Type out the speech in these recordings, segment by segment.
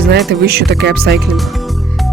знаєте ви, що таке апсайклінг?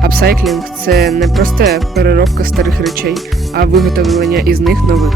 Апсайклінг це не просте переробка старих речей, а виготовлення із них нових.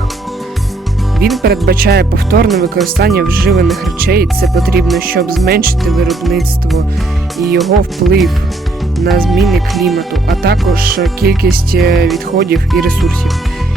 Він передбачає повторне використання вживаних речей. Це потрібно, щоб зменшити виробництво і його вплив на зміни клімату, а також кількість е, відходів і ресурсів,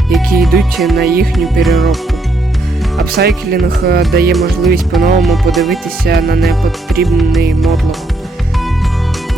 які йдуть на їхню переробку. Апсайклінг е, дає можливість по-новому подивитися на непотрібний мотлох,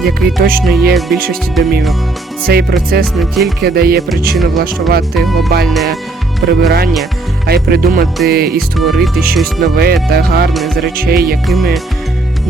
який точно є в більшості домівок. Цей процес не тільки дає причину влаштувати глобальне прибирання, а й придумати і створити щось нове та гарне з речей, якими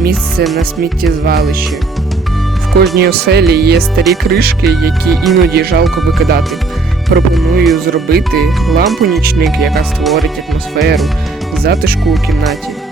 місце на сміттєзвалищі. В кожній оселі є старі кришки, які іноді жалко викидати. Пропоную зробити лампу нічник, яка створить атмосферу затишку у кімнаті.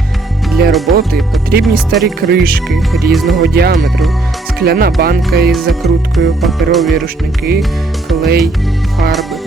Для роботи потрібні старі кришки різного діаметру, скляна банка із закруткою, паперові рушники, клей, фарби.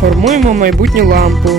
Формуємо майбутню лампу,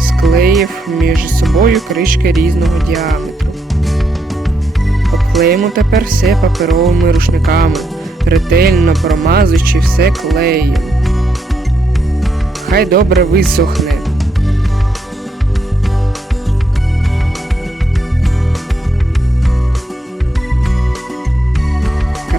склеїв між собою кришки різного діаметру. Обклеїмо тепер все паперовими рушниками, ретельно промазуючи все клеєм. Хай добре висохне.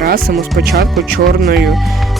Красимо спочатку чорною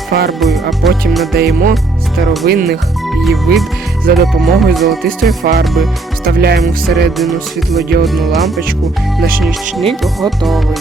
фарбою, а потім надаємо старовинних її вид за допомогою золотистої фарби. Вставляємо всередину світлодіодну лампочку. Наш нічник готовий.